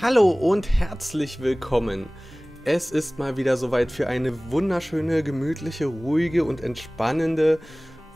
Hallo und herzlich willkommen. Es ist mal wieder soweit für eine wunderschöne, gemütliche, ruhige und entspannende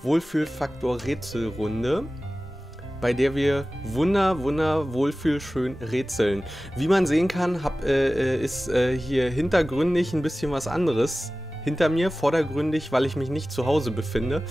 Wohlfühlfaktor-Rätselrunde, bei der wir wunder, wunder, wohlfühlschön rätseln. Wie man sehen kann, hab, äh, äh, ist äh, hier hintergründig ein bisschen was anderes hinter mir, vordergründig, weil ich mich nicht zu Hause befinde.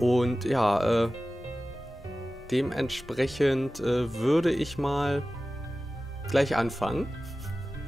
Und ja, äh, dementsprechend äh, würde ich mal gleich anfangen.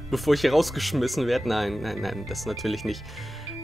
Bevor ich hier rausgeschmissen werde. Nein, nein, nein, das natürlich nicht.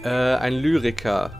Äh, ein Lyriker.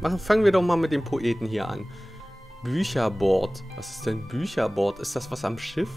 Machen, fangen wir doch mal mit dem Poeten hier an. Bücherboard. Was ist denn Bücherboard? Ist das was am Schiff?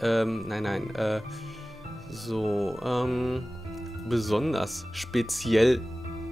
Ähm, nein, nein. Äh, so, ähm, besonders speziell,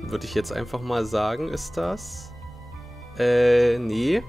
würde ich jetzt einfach mal sagen, ist das. Äh, nee.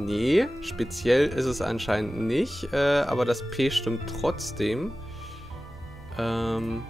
Nee, speziell ist es anscheinend nicht, äh, aber das P stimmt trotzdem. Ähm,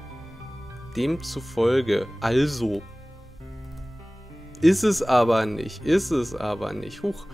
demzufolge, also. Ist es aber nicht, ist es aber nicht. Huch.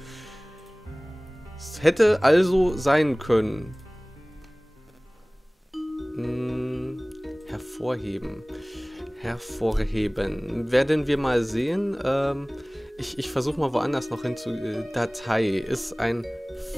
Es hätte also sein können. Hm, hervorheben. Hervorheben. Werden wir mal sehen. Ähm, ich, ich versuche mal woanders noch hinzu. Äh, Datei ist ein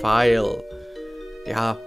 File. Ja.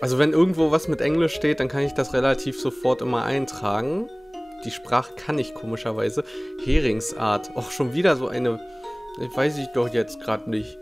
Also wenn irgendwo was mit Englisch steht, dann kann ich das relativ sofort immer eintragen. Die Sprache kann ich komischerweise. Heringsart. Auch schon wieder so eine... Weiß ich doch jetzt gerade nicht.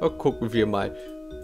Aber gucken wir mal.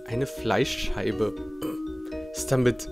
Eine Fleischscheibe. Ist damit...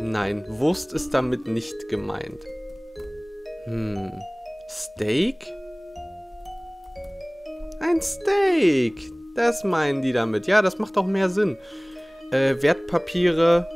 Nein, Wurst ist damit nicht gemeint. Hm. Steak? Ein Steak. Das meinen die damit. Ja, das macht auch mehr Sinn. Äh, Wertpapiere.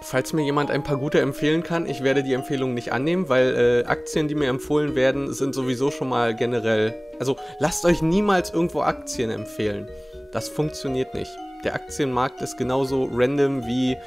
Falls mir jemand ein paar gute empfehlen kann, ich werde die Empfehlung nicht annehmen, weil äh, Aktien, die mir empfohlen werden, sind sowieso schon mal generell... Also lasst euch niemals irgendwo Aktien empfehlen. Das funktioniert nicht. Der Aktienmarkt ist genauso random wie äh,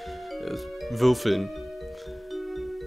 Würfeln.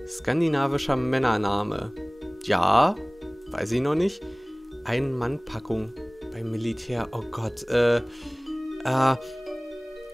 Skandinavischer Männername. Ja, weiß ich noch nicht. Ein-Mann-Packung beim Militär. Oh Gott, äh, äh,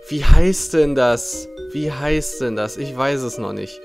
wie heißt denn das? Wie heißt denn das? Ich weiß es noch nicht.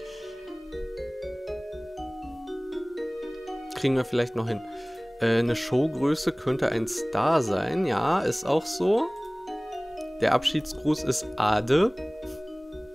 Kriegen wir vielleicht noch hin. Äh, eine Showgröße könnte ein Star sein. Ja, ist auch so. Der Abschiedsgruß ist Ade.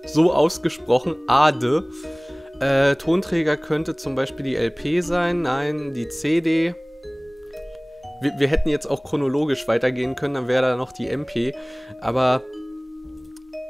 So ausgesprochen, Ade. Äh, Tonträger könnte zum Beispiel die LP sein. Nein, die CD wir, wir hätten jetzt auch chronologisch weitergehen können, dann wäre da noch die MP. Aber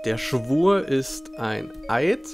der Schwur ist ein Eid,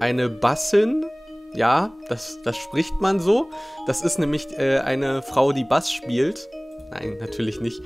eine Bassin, ja, das, das spricht man so. Das ist nämlich äh, eine Frau, die Bass spielt. Nein, natürlich nicht.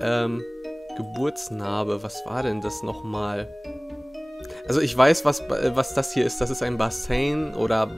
Ähm, Geburtsnarbe, was war denn das nochmal? Also ich weiß, was, was das hier ist. Das ist ein Bassin oder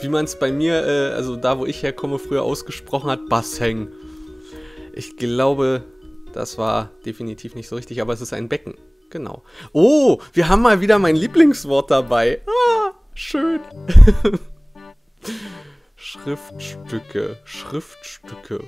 wie man es bei mir, äh, also da wo ich herkomme, früher ausgesprochen hat, Bassheng. Ich glaube, das war definitiv nicht so richtig, aber es ist ein Becken. Genau. Oh, wir haben mal wieder mein Lieblingswort dabei. Ah, schön. Schriftstücke, Schriftstücke.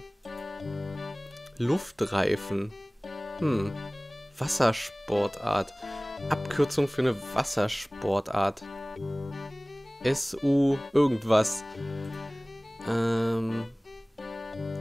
Luftreifen. Hm. Wassersportart. Abkürzung für eine Wassersportart. SU irgendwas. Ähm,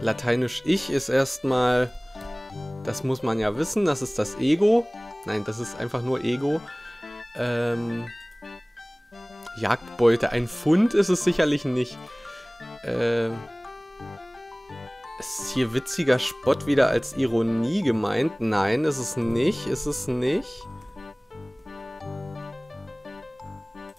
Lateinisch Ich ist erstmal, das muss man ja wissen, das ist das Ego. Nein, das ist einfach nur Ego. Ähm, Jagdbeute, ein Pfund ist es sicherlich nicht. Ähm, ist hier witziger Spott wieder als Ironie gemeint? Nein, ist es nicht, ist es nicht.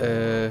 Äh,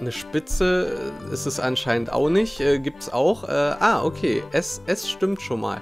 eine Spitze ist es anscheinend auch nicht. Äh, Gibt es auch. Äh, ah, okay. S, S stimmt schon mal.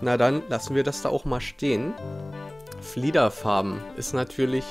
Na dann lassen wir das da auch mal stehen. Fliederfarben ist natürlich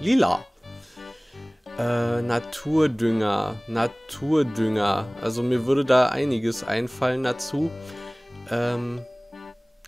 lila. Äh, Naturdünger. Naturdünger. Also mir würde da einiges einfallen dazu. Ähm,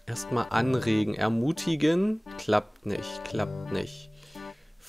erstmal anregen. Ermutigen. Klappt nicht. Klappt nicht.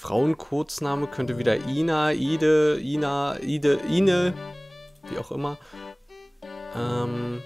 Frauenkurzname könnte wieder Ina, Ide, Ina, Ide, Ine, wie auch immer. Ähm,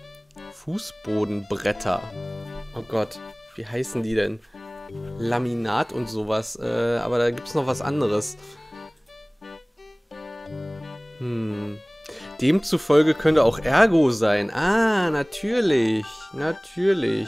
Fußbodenbretter. Oh Gott. wie heißen die denn? Laminat und sowas. Äh, aber da gibt es noch was anderes. Hm. Demzufolge könnte auch Ergo sein. Ah, natürlich. Natürlich.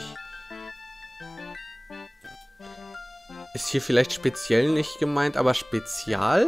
Ist hier vielleicht speziell nicht gemeint, aber spezial?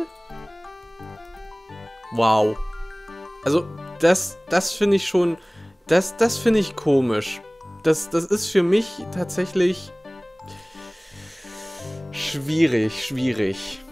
Wow. Also, das, das finde ich schon... Das, das finde ich komisch. Das, das ist für mich tatsächlich... Schwierig, schwierig.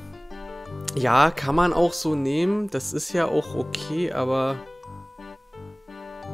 Ja, kann man auch so nehmen. Das ist ja auch okay, aber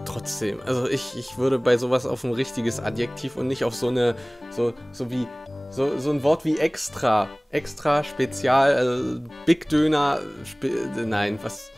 trotzdem. Also ich, ich würde bei sowas auf ein richtiges Adjektiv und nicht auf so eine, so, so wie, so, so ein Wort wie extra. Extra, spezial, also Big Döner, spe nein, was...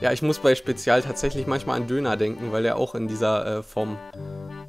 Ja, ich muss bei Spezial tatsächlich manchmal an Döner denken, weil der auch in dieser äh, Form...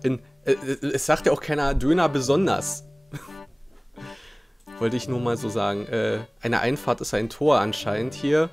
In, äh, es sagt ja auch keiner Döner besonders. Wollte ich nur mal so sagen. Äh, eine Einfahrt ist ein Tor anscheinend hier.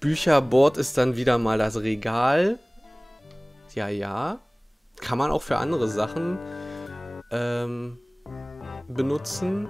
Bücherbord ist dann wieder mal das Regal. Ja, ja. Kann man auch für andere Sachen ähm, benutzen.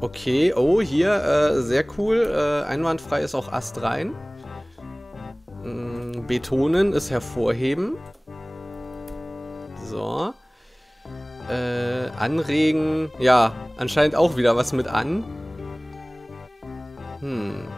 Okay, oh, hier, äh, sehr cool. Äh, einwandfrei ist auch Ast rein. Mm, betonen ist hervorheben. So. Äh, anregen. Ja, anscheinend auch wieder was mit an. Hm.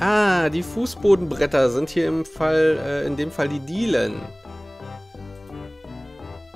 Ah, die Fußbodenbretter sind hier im Fall, äh, in dem Fall die Dielen.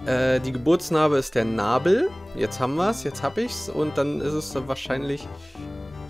Äh, die Geburtsnarbe ist der Nabel. Jetzt haben wir es, jetzt hab ich's. Und dann ist es wahrscheinlich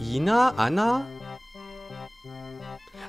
Ina, Anna.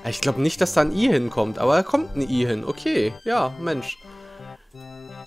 Ah, ich glaube nicht, dass da ein I hinkommt, aber da kommt ein I hin. Okay, ja, Mensch.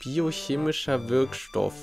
Biochemischer Wirkstoff.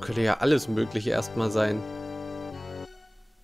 Könnte ja alles Mögliche erstmal sein.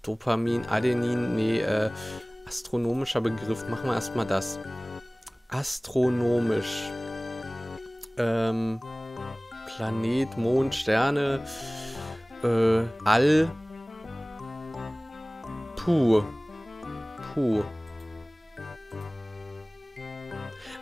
Dopamin, Adenin, nee, äh, astronomischer Begriff. Machen wir erstmal das. Astronomisch. Ähm, Planet, Mond, Sterne, äh, All. Puh. Puh.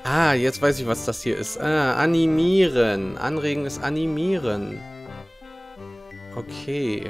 Ah, jetzt weiß ich, was das hier ist. Ah, animieren. Anregen ist animieren. Okay.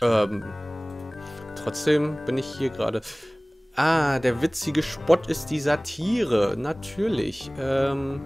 Ähm, trotzdem bin ich hier gerade. Ah, der witzige Spott ist die Satire. Natürlich. Ähm,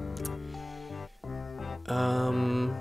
ähm,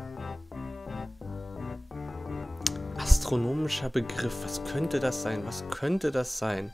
astronomischer Begriff. Was könnte das sein? Was könnte das sein?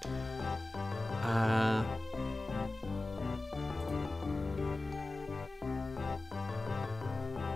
Äh...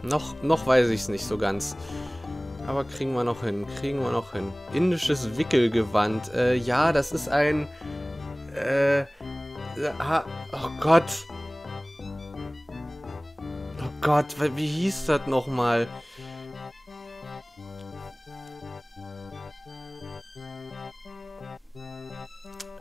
Noch, noch weiß ich es nicht so ganz. Aber kriegen wir noch hin. Kriegen wir noch hin. Indisches Wickelgewand. Äh, ja, das ist ein... Äh... oh Gott. Oh Gott, wie hieß das nochmal? mal?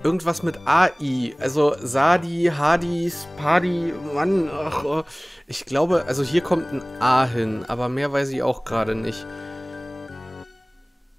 Irgendwas mit AI. Also Sadi, Hadi, Spadi, Mann, ach, oh. ich glaube, also hier kommt ein A hin, aber mehr weiß ich auch gerade nicht.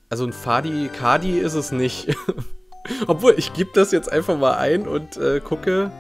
Also ein Fadi, Kadi ist es nicht. Obwohl, ich gebe das jetzt einfach mal ein und äh, gucke.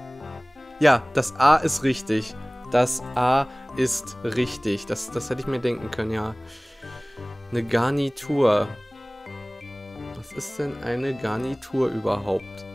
Ja, das A ist richtig. Das A ist richtig. Das, das hätte ich mir denken können, ja. Eine Garnitur. Was ist denn eine Garnitur überhaupt?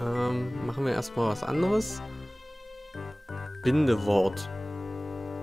Ähm, machen wir erstmal was anderes. Bindewort.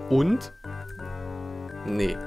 Und? Nee.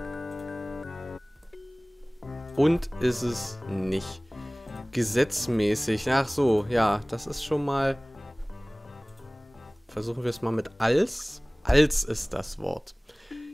Und ist es nicht. Gesetzmäßig. Ach so, ja, das ist schon mal... Versuchen wir es mal mit als. Als ist das Wort.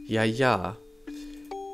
Ja, ja.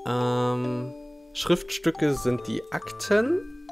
Ähm, Schriftstücke sind die Akten.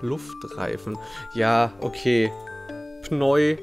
Luftreifen. Ja, okay. Pneu.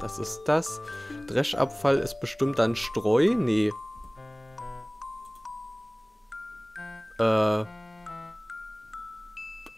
Das ist das. Dreschabfall ist bestimmt dann Streu. Nee. Äh.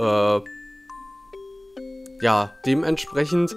Äh. Ja, dementsprechend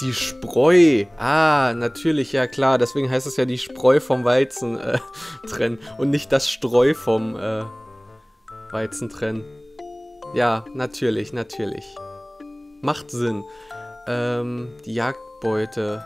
die Spreu. Ah, natürlich, ja klar. Deswegen heißt es ja die Spreu vom Weizen äh, trennen und nicht das Streu vom äh, Weizen trennen. Ja, natürlich, natürlich. Macht Sinn. Ähm, die Jagdbeute.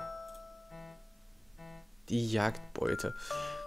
Die Jagdbeute.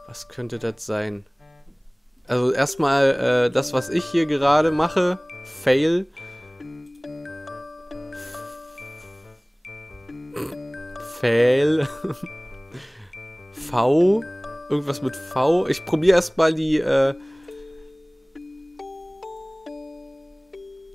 Was könnte das sein? Also erstmal äh, das, was ich hier gerade mache. Fail. Fail. V. Irgendwas mit V. Ich probiere erstmal die, äh,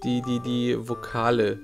die, die, die Vokale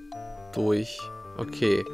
durch. Okay.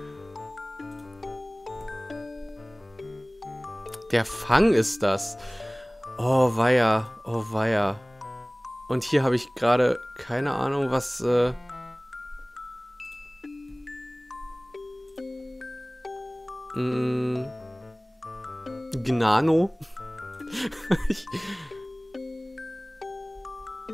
Der Fang ist das. Oh, weia. Oh, weia. Und hier habe ich gerade keine Ahnung, was... Äh mm, Gnano.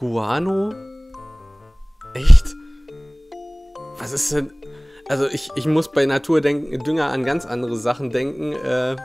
Guano? Echt? Was ist denn... Also ich, ich muss bei Naturdünger an ganz andere Sachen denken, äh,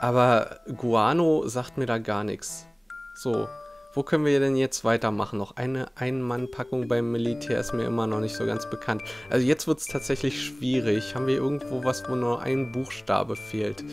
aber Guano sagt mir da gar nichts. So, wo können wir denn jetzt weitermachen? Noch eine Ein-Mann-Packung beim Militär ist mir immer noch nicht so ganz bekannt. Also jetzt wird es tatsächlich schwierig. Haben wir irgendwo was, wo nur ein Buchstabe fehlt?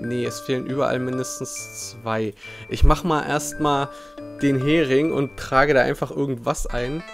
Nee, es fehlen überall mindestens zwei. Ich mache mal erstmal den Hering und trage da einfach irgendwas ein.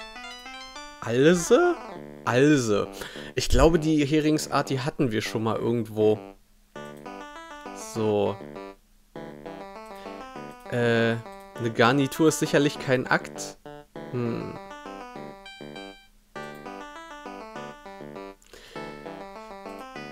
Alse? Alse. Ich glaube, die Heringsart, die hatten wir schon mal irgendwo. So. Äh, eine Garnitur ist sicherlich kein Akt. Hm.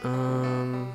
Ähm.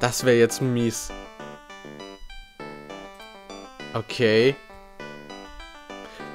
Das wäre jetzt mies. Okay.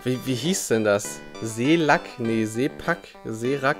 Wie, wie hieß denn das? Seelack? Nee, Seepack? Seerack?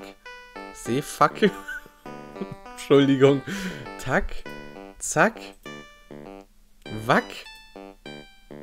Seefack? Entschuldigung. Tack? Zack? Wack?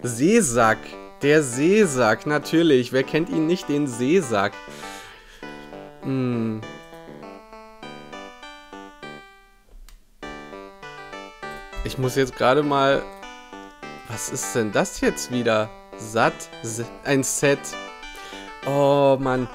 Seesack. Der Seesack, natürlich. Wer kennt ihn nicht, den Seesack? Hm. Ich muss jetzt gerade mal... Was ist denn das jetzt wieder? Satt. Ein Set. Oh, Mann.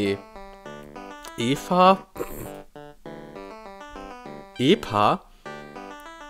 Nee. Eva? Epa?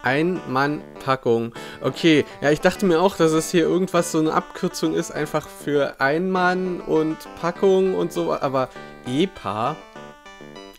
Ein-Mann-Packung. Okay, ja, ich dachte mir auch, dass es hier irgendwas so eine Abkürzung ist, einfach für Ein-Mann und Packung und so, aber EPA?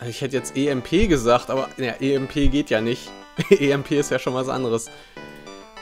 Ich hätte jetzt EMP gesagt, aber ja, EMP geht ja nicht. EMP ist ja schon was anderes.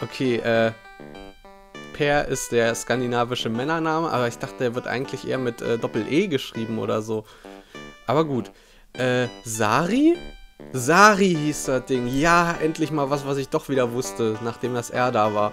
Okay, äh. Per ist der skandinavische Männername, aber ich dachte, der wird eigentlich eher mit äh, Doppel-E geschrieben oder so. Aber gut. Äh, Sari? Sari hieß das Ding. Ja, endlich mal was, was ich doch wieder wusste, nachdem das R da war.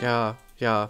Ja, ja.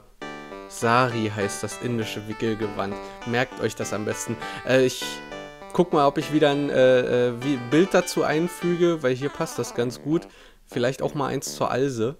Sari heißt das indische Wickelgewand. Merkt euch das am besten. Äh, ich guck mal, ob ich wieder ein äh, äh, Bild dazu einfüge, weil hier passt das ganz gut. Vielleicht auch mal eins zur Alse.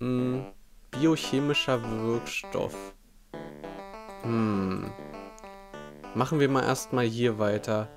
Hm, biochemischer Wirkstoff. Hm. Machen wir mal erstmal hier weiter.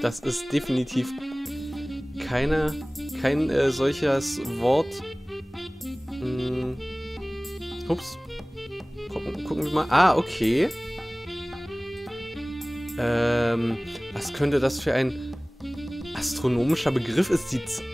Das ist definitiv keine, kein äh, solches Wort, hm. Ups. Gucken, gucken wir mal. Ah, okay. Ähm, was könnte das für ein astronomischer Begriff ist? Die Z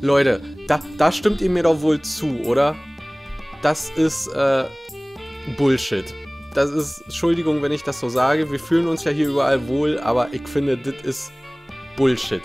Leute, da, da stimmt ihr mir doch wohl zu, oder? Das ist äh, Bullshit. Das ist, Entschuldigung, wenn ich das so sage, wir fühlen uns ja hier überall wohl, aber ich finde, das ist Bullshit.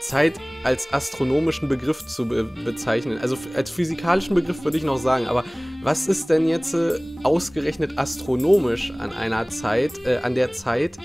Zeit als astronomischen Begriff zu be bezeichnen. Also als physikalischen Begriff würde ich noch sagen, aber was ist denn jetzt äh, ausgerechnet astronomisch an einer Zeit, äh, an der Zeit?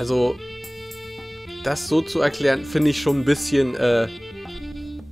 Also das so zu erklären, finde ich schon ein bisschen, äh,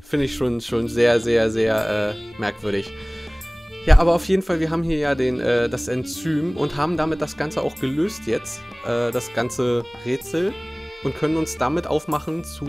finde ich schon, schon sehr, sehr, sehr äh, merkwürdig. Ja, aber auf jeden Fall, wir haben hier ja den, äh, das Enzym und haben damit das Ganze auch gelöst jetzt. Äh, das ganze Rätsel. und können uns damit aufmachen zu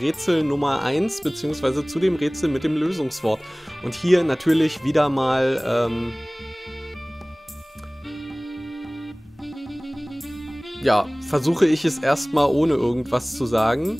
Rätsel Nummer 1, beziehungsweise zu dem Rätsel mit dem Lösungswort. Und hier natürlich wieder mal... Ähm, ja, versuche ich es erstmal ohne irgendwas zu sagen.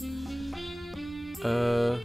Äh...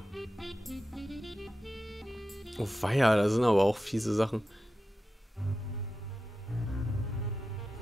Oh weia, da sind aber auch fiese Sachen.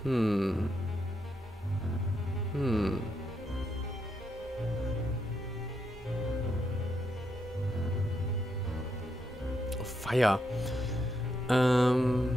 Hm. Hm. Oh, Feier. Ähm.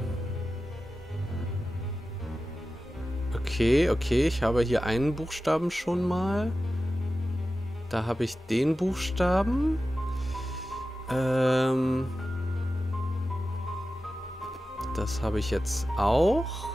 Okay, okay, ich habe hier einen Buchstaben schon mal. Da habe ich den Buchstaben. Ähm. Das habe ich jetzt auch.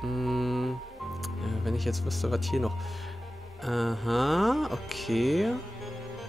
Hm, ja, wenn ich jetzt wüsste, was hier noch... Aha, okay.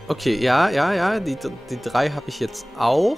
Okay, ja, ja, ja, die, die drei habe ich jetzt auch.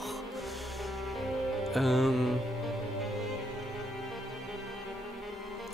Ähm...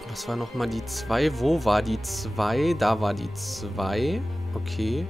Was war nochmal die 2? Wo war die 2? Da war die 2. Okay.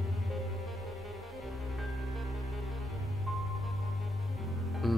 Mhm,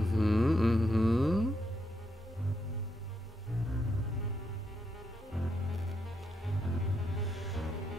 mhm.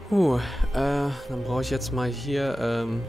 Puh, äh, dann brauche ich jetzt mal hier, ähm...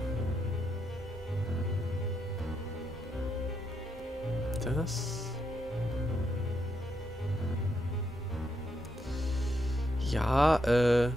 Ja, äh...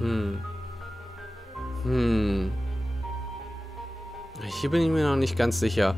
Hm. Hm. Hier bin ich mir noch nicht ganz sicher.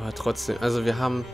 Aber trotzdem, also wir haben...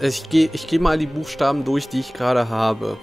Ich gehe ich geh mal die Buchstaben durch, die ich gerade habe.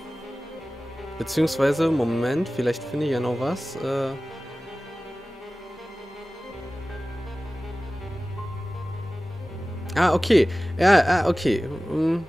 Beziehungsweise, Moment, vielleicht finde ich ja noch was. Äh ah, okay. Ja, ah, okay. Hm.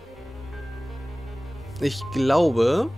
Ich glaube...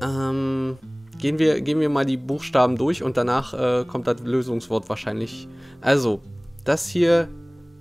Ähm, gehen, wir, gehen wir mal die Buchstaben durch und danach äh, kommt das Lösungswort wahrscheinlich. Also, das hier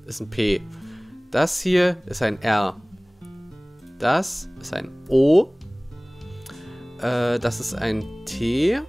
ist ein P. Das hier ist ein R. Das ist ein O. Äh, das ist ein T.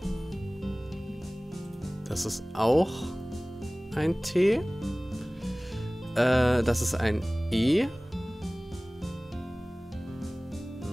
Das ist auch ein T. Äh, das ist ein E.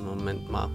Moment mal.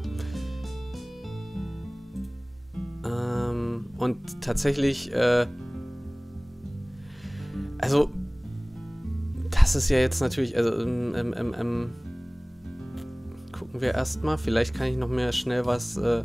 Ähm, und tatsächlich, äh, also, das ist ja jetzt natürlich, also, ähm, ähm, ähm, gucken wir erstmal. Vielleicht kann ich noch mehr schnell was, äh,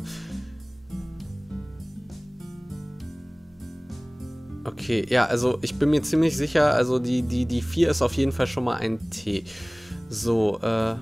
Okay, ja, also ich bin mir ziemlich sicher, also die, die, die 4 ist auf jeden Fall schon mal ein T. So, äh...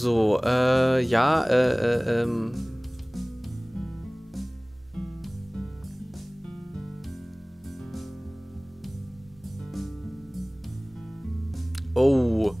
So, äh, ja, äh, äh, ähm. Oh.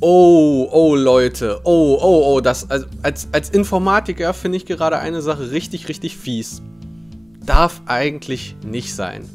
Oh, oh, Leute. Oh, oh, oh, das, als, als Informatiker finde ich gerade eine Sache richtig, richtig fies. Darf eigentlich nicht sein.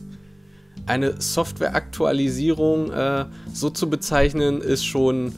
Eine Softwareaktualisierung äh, so zu bezeichnen, ist schon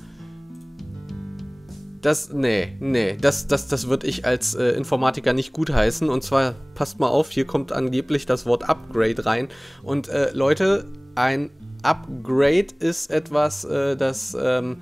das, nee, nee, das, das, das würde ich als äh, Informatiker nicht gutheißen. Und zwar, passt mal auf, hier kommt angeblich das Wort Upgrade rein. Und äh, Leute, ein Upgrade ist etwas, äh, das, ähm,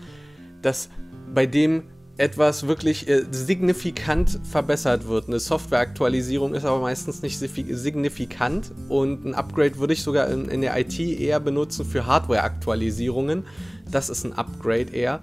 das bei dem etwas wirklich äh, signifikant verbessert wird. Eine Softwareaktualisierung ist aber meistens nicht signifikant und ein Upgrade würde ich sogar in, in der IT eher benutzen für Hardwareaktualisierungen. Das ist ein Upgrade eher.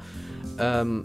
Ähm,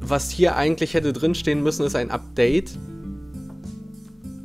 was hier eigentlich hätte drinstehen müssen, ist ein Update.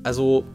Also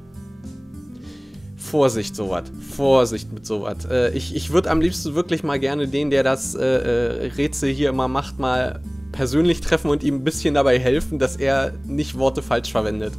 Vorsicht, sowas. Vorsicht mit sowas. Äh, ich ich würde am liebsten wirklich mal gerne den, der das äh, äh, Rätsel hier immer macht, mal persönlich treffen und ihm ein bisschen dabei helfen, dass er nicht Worte falsch verwendet.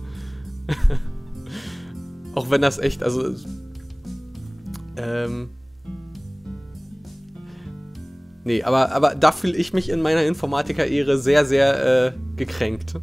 Auch wenn das echt, also. Ähm. Nee, aber, aber da fühle ich mich in meiner Informatiker-Ehre sehr, sehr äh, gekränkt.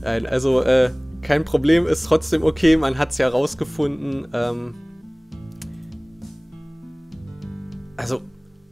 Nein, also äh, kein Problem, ist trotzdem okay, man hat es ja rausgefunden. Ähm, also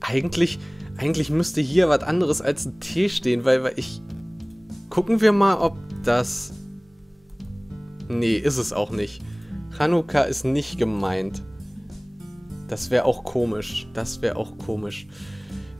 eigentlich, eigentlich müsste hier was anderes als ein T stehen, weil, weil ich... Gucken wir mal, ob das... Nee, ist es auch nicht. Hanukkah ist nicht gemeint. Das wäre auch komisch. Das wäre auch komisch.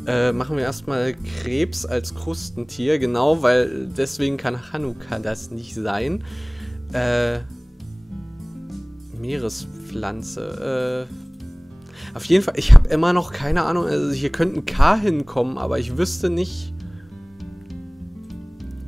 Äh, machen wir erstmal Krebs als Krustentier, genau, weil deswegen kann Hanukkah das nicht sein. Äh, Meerespflanze. Äh, auf jeden Fall, ich habe immer noch keine Ahnung, also hier könnte ein K hinkommen, aber ich wüsste nicht,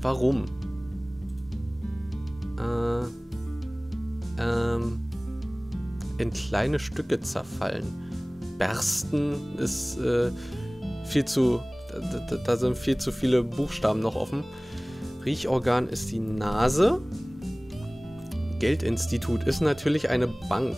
warum. Äh, ähm, in kleine Stücke zerfallen. Bersten ist äh, viel zu. Da, da, sind viel zu viele Buchstaben noch offen. Riechorgan ist die Nase. Geldinstitut ist natürlich eine Bank.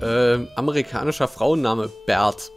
Äh, amerikanischer Frauenname Bert.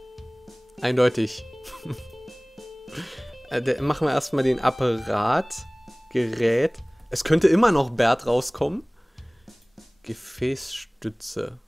Eindeutig. äh, machen wir erstmal den Apparat. Gerät. Es könnte immer noch Bert rauskommen. Gefäßstütze.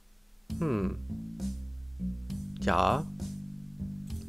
Hm. Ja.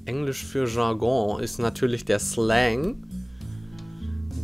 Englisch für Jargon ist natürlich der Slang.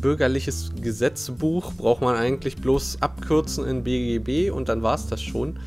Bürgerliches Gesetzbuch braucht man eigentlich bloß abkürzen in BGB und dann war es das schon.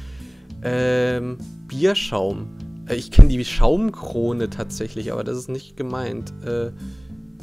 Ähm, Bierschaum. Äh, ich kenne die Schaumkrone tatsächlich, aber das ist nicht gemeint. Äh,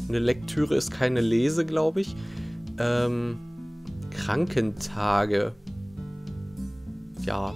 eine Lektüre ist keine Lese, glaube ich. Ähm, Krankentage ja.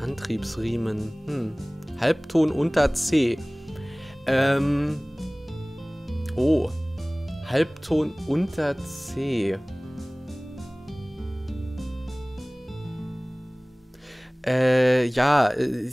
Antriebsriemen. Hm. Halbton unter C. Ähm. Oh. Halbton unter C. Äh, ja. Äh,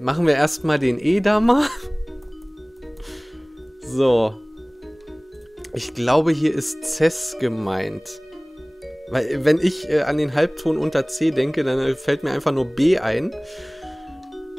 machen wir erstmal den E da mal. So. Ich glaube, hier ist Cess gemeint. Weil wenn ich äh, an den Halbton unter C denke, dann äh, fällt mir einfach nur B ein.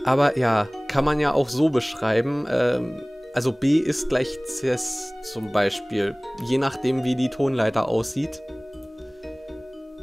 Aber ja, kann man ja auch so beschreiben. Ähm, also B ist gleich Cs zum Beispiel. Je nachdem, wie die Tonleiter aussieht.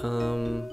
Ähm,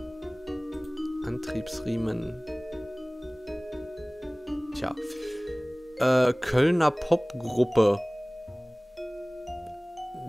Antriebsriemen. Tja. Äh, Kölner Popgruppe.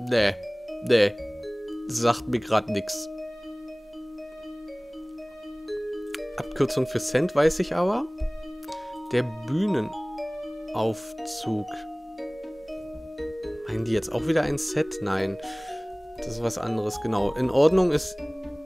Nee. Nee. Sagt mir gerade nichts. Abkürzung für Cent weiß ich aber. Der Bühnenaufzug. Meinen die jetzt auch wieder ein Set? Nein. Das ist was anderes, genau. In Ordnung ist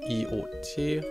IOT. Äh,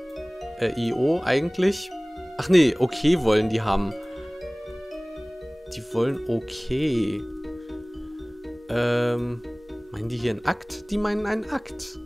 IO eigentlich. Ach nee, okay wollen die haben. Die wollen okay. Ähm, meinen die hier einen Akt? Die meinen einen Akt.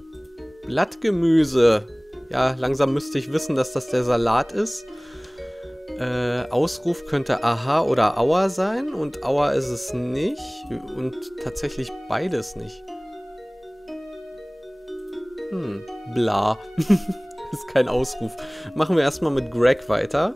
Blattgemüse. Ja, langsam müsste ich wissen, dass das der Salat ist. Äh, Ausruf könnte Aha oder Aua sein und Aua ist es nicht und tatsächlich beides nicht. Hm, bla. ist kein Ausruf. Machen wir erstmal mit Greg weiter.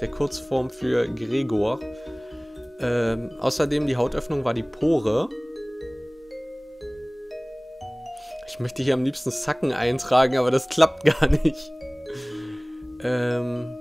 Der Kurzform für Gregor. Ähm, außerdem die Hautöffnung war die Pore. Ich möchte hier am liebsten Sacken eintragen, aber das klappt gar nicht. Ähm,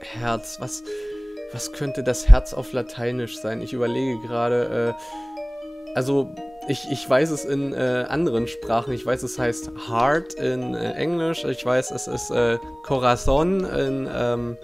Herz. Was, was könnte das Herz auf Lateinisch sein? Ich überlege gerade. Äh, also, ich, ich weiß es in äh, anderen Sprachen. Ich weiß, es heißt Heart in äh, Englisch. Ich weiß, es ist äh, Corazon in, ähm,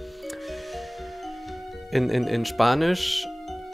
in, in, in Spanisch.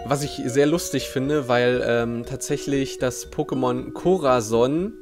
Was ich sehr lustig finde, weil ähm, tatsächlich das Pokémon Corazon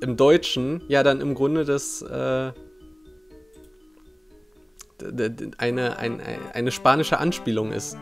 im Deutschen ja dann im Grunde das äh, eine, eine, eine spanische Anspielung ist.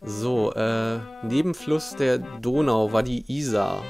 So, äh, Nebenfluss der Donau war die Isar.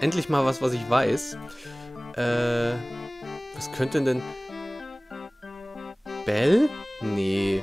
Endlich mal was, was ich weiß. Äh, was könnte denn... Bell? Nee.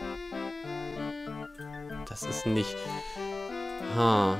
Das ist nicht... Ha.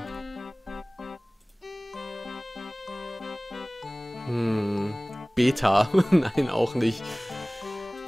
Hm. Beta. Nein, auch nicht.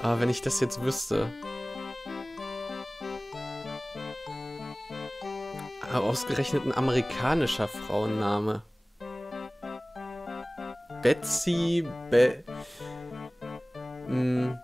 Aber wenn ich das jetzt wüsste. Aber ausgerechnet ein amerikanischer Frauenname. Betsy Be... Hm.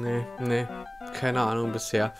Nee, nee. Keine Ahnung bisher.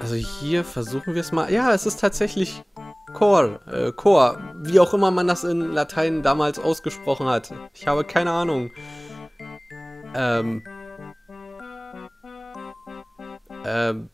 Also hier versuchen wir es mal. Ja, es ist tatsächlich Chor, äh, Chor, wie auch immer man das in Latein damals ausgesprochen hat. Ich habe keine Ahnung. Ähm. Ähm.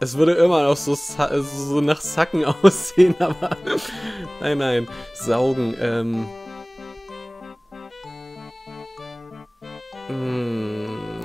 Es würde immer noch so, so nach Sacken aussehen, aber nein, nein. Saugen, ähm.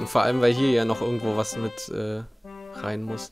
Vor allem, weil hier ja noch irgendwo was mit äh, rein muss.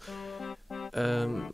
Ähm.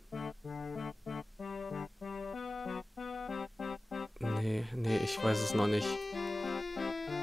Nee, nee, ich weiß es noch nicht.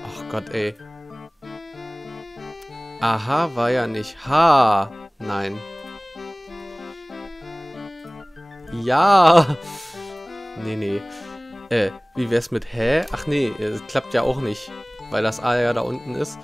Ach Gott, ey. Aha, war ja nicht. Ha! Nein. Ja! Nee, nee. Äh, wie wär's mit hä? Ach nee, das klappt ja auch nicht, weil das A ja da unten ist.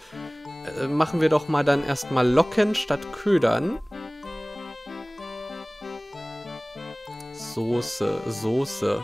Äh, machen wir doch mal dann erstmal locken statt ködern. Soße, Soße.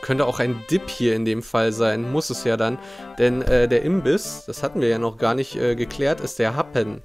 Könnte auch ein Dip hier in dem Fall sein, muss es ja dann. Denn äh, der Imbiss, das hatten wir ja noch gar nicht äh, geklärt, ist der Happen.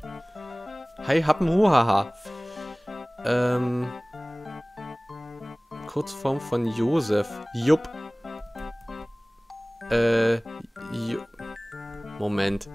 Hi Happen Huhaha. Ähm, Kurzform von Josef. Jupp. Äh, Moment.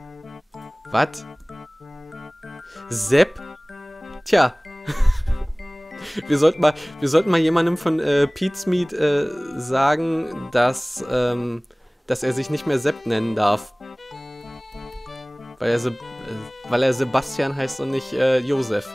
Was? Sepp? Tja. wir sollten mal, wir sollten mal jemandem von äh, Pete's Meat äh, sagen, dass, ähm, dass er sich nicht mehr Sepp nennen darf. Weil er, Se äh, weil er Sebastian heißt und nicht äh, Josef.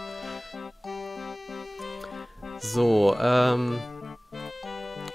So, ähm.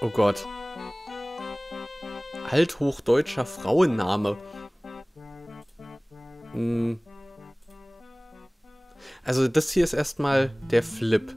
Oh Gott. Althochdeutscher Frauenname. Hm. Also das hier ist erstmal der Flip.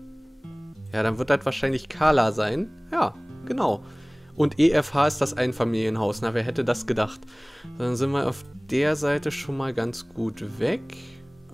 Ja, dann wird das wahrscheinlich Carla sein. Ja, genau. Und EFH ist das Einfamilienhaus. Na, wer hätte das gedacht? Dann sind wir auf der Seite schon mal ganz gut weg.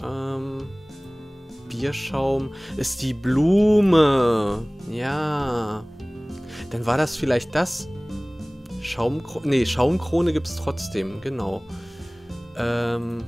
Ähm, Bierschaum ist die Blume. Ja. Dann war das vielleicht das. Schaumkrone. Nee, Schaumkrone gibt es trotzdem. Genau. Ähm,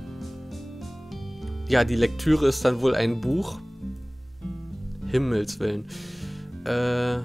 ja, die Lektüre ist dann wohl ein Buch. Himmels Willen. Äh,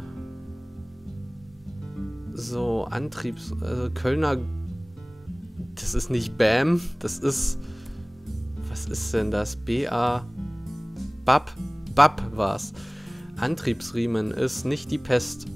so, Antriebs... Also Kölner... Das ist nicht BAM, das ist... Was ist denn das? BA... BAP. BAP war's. Antriebsriemen ist nicht die Pest.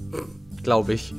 Glaube ich.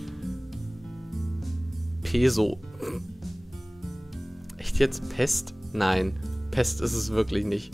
Peso. Echt jetzt Pest? Nein. Pest ist es wirklich nicht.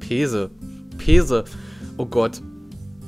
Pese. Pese. Oh Gott.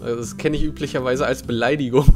Das kenne ich üblicherweise als Beleidigung.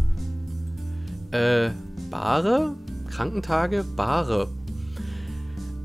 Äh, Bare? Krankentage? Bare.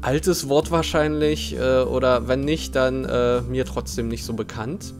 Altes Wort wahrscheinlich. Äh, oder wenn nicht, dann äh, mir trotzdem nicht so bekannt.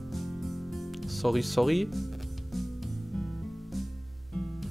Sorry, sorry.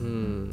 Hm.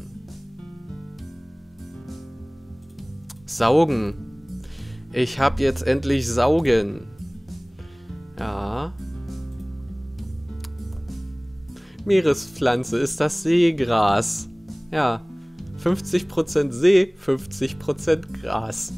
Saugen. Ich habe jetzt endlich Saugen. Ja. Meerespflanze ist das Seegras. Ja. 50% See, 50% Gras.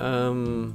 Ähm.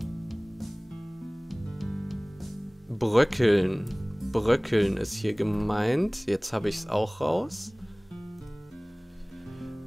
Bröckeln. Bröckeln ist hier gemeint. Jetzt habe ich es auch raus.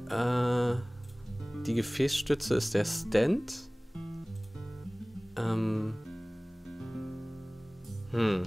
Äh, die Gefäßstütze ist der Stand. Ähm. Hm.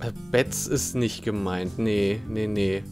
Äh, Bets ist nicht gemeint. Nee, nee, nee.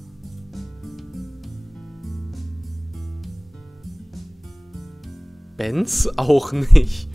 Benz auch nicht.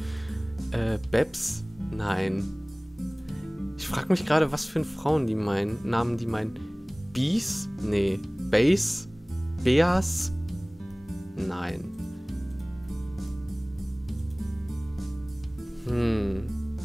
Äh, Bebs? Nein. Ich frage mich gerade, was für ein Frauen die meinen. Namen die meinen. Bees? Nee. Base? Beas? Nein. Hm.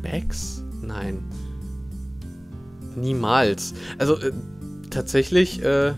Bex? Nein. Niemals. Also, äh, tatsächlich, äh,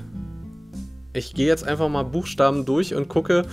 ich gehe jetzt einfach mal Buchstaben durch und gucke.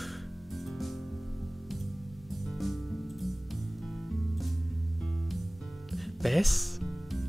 Bess?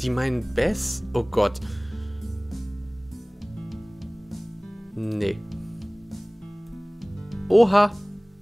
Die meinen Bess? Oh Gott. Nee. Oha!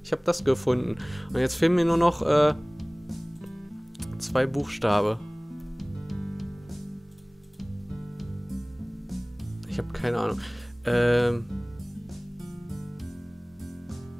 Ich habe das gefunden. Und jetzt fehlen mir nur noch äh, zwei Buchstabe. Ich habe keine Ahnung. Ähm.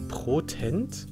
Protent?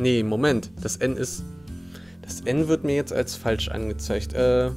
Nee, Moment. Das N ist... Das N wird mir jetzt als falsch angezeigt. Äh...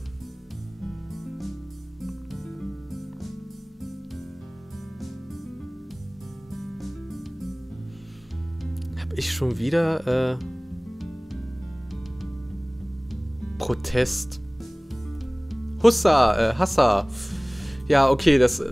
Hab ich schon wieder... Äh... Protest. Hussa, äh, Hassa. Ja, okay, das...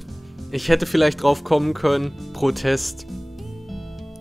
Ich hätte vielleicht drauf kommen können. Protest.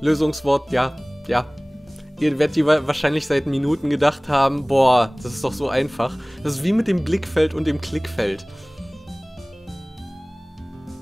Lösungswort, ja, ja. Ihr werdet die wahrscheinlich seit Minuten gedacht haben, boah, das ist doch so einfach. Das ist wie mit dem Blickfeld und dem Klickfeld.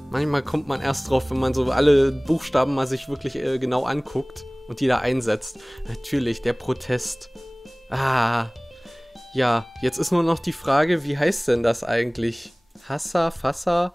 Manchmal kommt man erst drauf, wenn man so alle Buchstaben mal sich wirklich äh, genau anguckt und die da einsetzt. Natürlich, der Protest. Ah, ja, jetzt ist nur noch die Frage, wie heißt denn das eigentlich? Hassa, Fassa?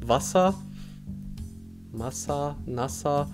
Wasser? Massa, Nasser?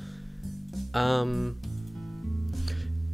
Ähm,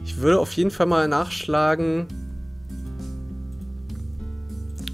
ich würde auf jeden Fall mal nachschlagen,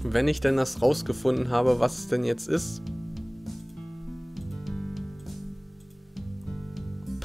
wenn ich denn das rausgefunden habe, was es denn jetzt ist.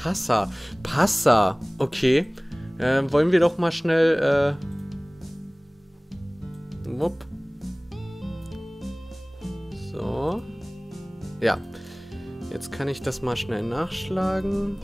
Passa. Passa. Okay. Äh, wollen wir doch mal schnell... Äh, wupp. So. Ja. Jetzt kann ich das mal schnell nachschlagen.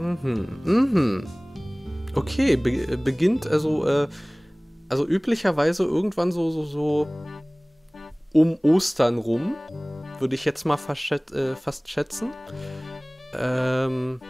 Mhm. Mhm. Okay, be beginnt also, äh, also üblicherweise irgendwann so, so, so um Ostern rum würde ich jetzt mal fast, äh, fast schätzen. Ähm.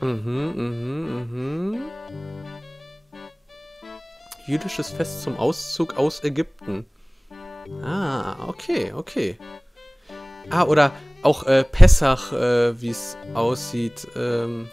Mhm, mhm, mhm. Jüdisches Fest zum Auszug aus Ägypten. Ah, okay, okay. Ah, oder auch äh, Pessach, äh, wie es aussieht, ähm,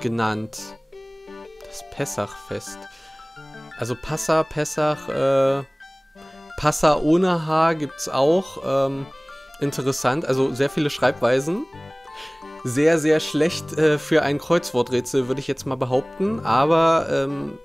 genannt. Das Pessachfest. Also Passa, Pessach, äh, Passa ohne H gibt es auch. Ähm, interessant, also sehr viele Schreibweisen. Sehr, sehr schlecht äh, für ein Kreuzworträtsel, würde ich jetzt mal behaupten. Aber ähm,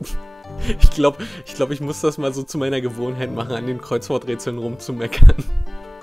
ich glaube, ich, glaub, ich muss das mal so zu meiner Gewohnheit machen, an den Kreuzworträtseln rumzumeckern.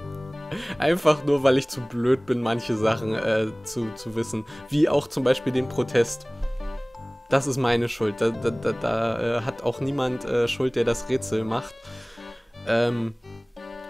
Einfach nur, weil ich zu blöd bin, manche Sachen äh, zu, zu wissen. Wie auch zum Beispiel den Protest. Das ist meine Schuld. Da, da, da, da äh, hat auch niemand äh, Schuld, der das Rätsel macht. Ähm,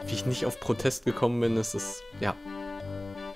wie ich nicht auf Protest gekommen bin, ist es, ja.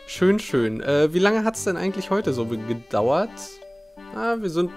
Schön, schön. Äh, wie lange hat es denn eigentlich heute so gedauert? Ah, wir sind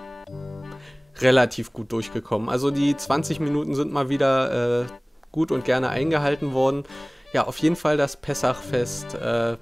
relativ gut durchgekommen. Also die 20 Minuten sind mal wieder äh, gut und gerne eingehalten worden. Ja, auf jeden Fall das Pessachfest. Äh,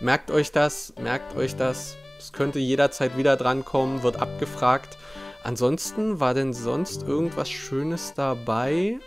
merkt euch das, merkt euch das. Es könnte jederzeit wieder drankommen, wird abgefragt. Ansonsten war denn sonst irgendwas Schönes dabei?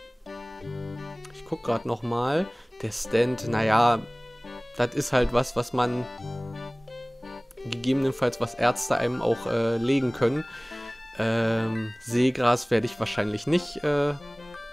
Ich guck gerade nochmal. Der Stand, naja, das ist halt was, was man gegebenenfalls, was Ärzte einem auch äh, legen können. Ähm, Seegras werde ich wahrscheinlich nicht äh,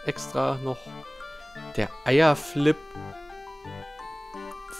extra noch. Der Eierflip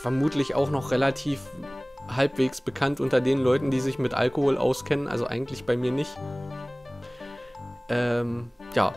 vermutlich auch noch relativ halbwegs bekannt unter den Leuten, die sich mit Alkohol auskennen. Also eigentlich bei mir nicht. Ähm, ja,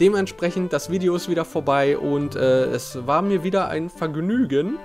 dementsprechend, das Video ist wieder vorbei und äh, es war mir wieder ein Vergnügen,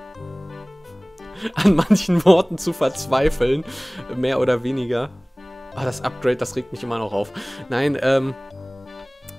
an manchen Worten zu verzweifeln, mehr oder weniger. Ah, das Upgrade, das regt mich immer noch auf. Nein, ähm,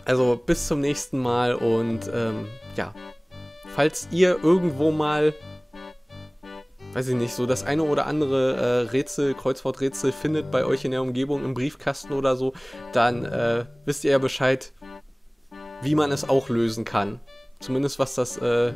Also bis zum nächsten Mal und ähm, ja, falls ihr irgendwo mal, weiß ich nicht, so das eine oder andere äh, Rätsel, Kreuzworträtsel findet bei euch in der Umgebung im Briefkasten oder so, dann äh, wisst ihr ja Bescheid, wie man es auch lösen kann. Zumindest was das äh,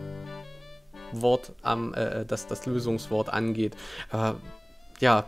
Wort am, äh, das, das Lösungswort angeht. Ja,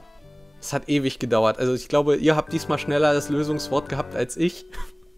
es hat ewig gedauert. Also ich glaube, ihr habt diesmal schneller das Lösungswort gehabt als ich.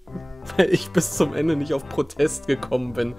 Weil ich bis zum Ende nicht auf Protest gekommen bin.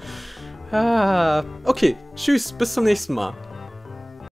Ah, okay, tschüss, bis zum nächsten Mal.